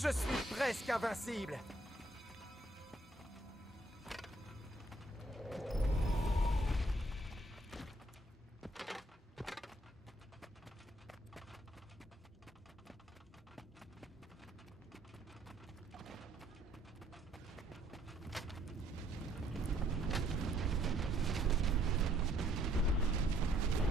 Je suis presque invincible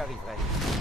arriverait.